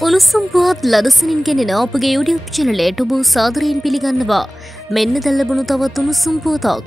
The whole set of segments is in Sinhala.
උණුසුම් පුවත් ලදසනින් ගෙනෙන අපගේ YouTube චැනලයට ඔබ සාදරයෙන් පිළිගන්නවා. මෙන්න දැල්ලබුණු තවත් උණුසුම් පුවතක්.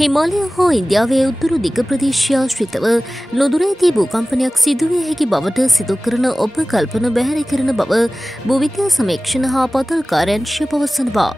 හිමාලය හෝ ඉන්දියාවේ උතුරු දිග ප්‍රදේශාශ්‍රිතව නොදුරේ ඇති භූකම්පනයක් සිදුවිය හැකි බවට සිදු කරන ඔබ කල්පන බැහැරි කරන බව භූවිද්‍යා සමීක්ෂණ හා පතල් කාර්යංශය පවසනවා.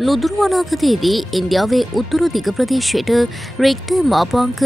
නුදුරු අනාගතයේදී ඉන්දියාවේ උතුරු දිග ප්‍රදේශයට රෙක්ට මාපාංක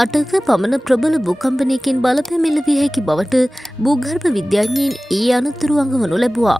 අටක පමණ ප්‍රබල භූකම්පනයකින් බලපැමිල්ල විය හැකි බවට භූගර්භ විද්‍යාඥයෙන් ඒ අනතුරු අඟවනු ලැබවා.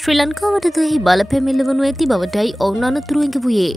ශ්‍රී ලංකාවටද එහි බලපැමිල්ල වනු ඇති බවටයි ඔවුන් අනතුරුවක වූයේ.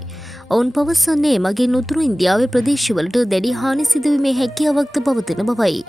ඔවුන් පවසන්නේ මගින් උතුරු ඉන්දියාවේ ප්‍රදේශවලට දැඩි හානි සිදුවීමේ හැකියාවක්ද පවතින බවයි.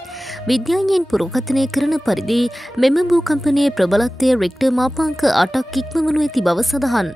විද්‍යාඥයෙන් පුරෝකථනය කරන පරිදි මෙම භූකම්පනයේ ප්‍රබලත්වය රෙක්ට මාපාංක අටක් ඉක්මවනු ඇති බව සඳහන්.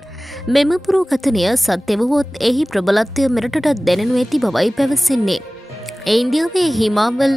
මෙම පුරෝකථනය සත්‍යවහොත් එහි ප්‍රබලත්වය මෙරටටත් දැනෙනු ඇති බවයි පැවසෙන්නේ. ඉන්දියාවේ හිමාවල්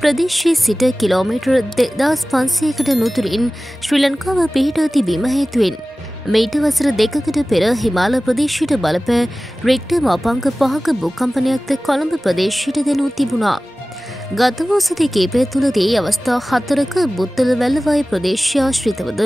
ප්‍රදේශයේ සිට කිලෝමීටර් දෙදස් පන්සයකට නුතුරින් ශ්‍රී ලංකාව පිහිටා තිබීම හේතුවෙන්. මීට වසර දෙකකට පෙර හිමාල ප්‍රදේශයට බලපෑ රෙක්ට මපංක පහක භූකම්පනයක්ද කොළඹ ප්‍රදේශයට දෙනු තිබුණා. ගතවෝසති කේපය තුළදී අවස්ථා හතරක බුත්තල වැල්ලවයි ප්‍රදේශාශ්‍රිතවද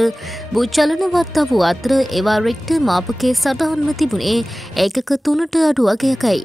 භූචලනවත්තා වූ අතර එවා රෙක්ට මාපකේ සටහන්ම තිබුණේ ඒකක තුනට අඩුවගයකයි.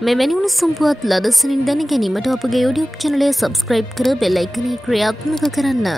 මෙවැනි වුණු සුම්පුවත් ලදසනින් දැන ගැනීමට අපගේ යුඩියුබ් චනලය සබස්ක්‍රයිබ් කර බෙල්ලයිකනේ ක්‍රියාත්මක කරන්න.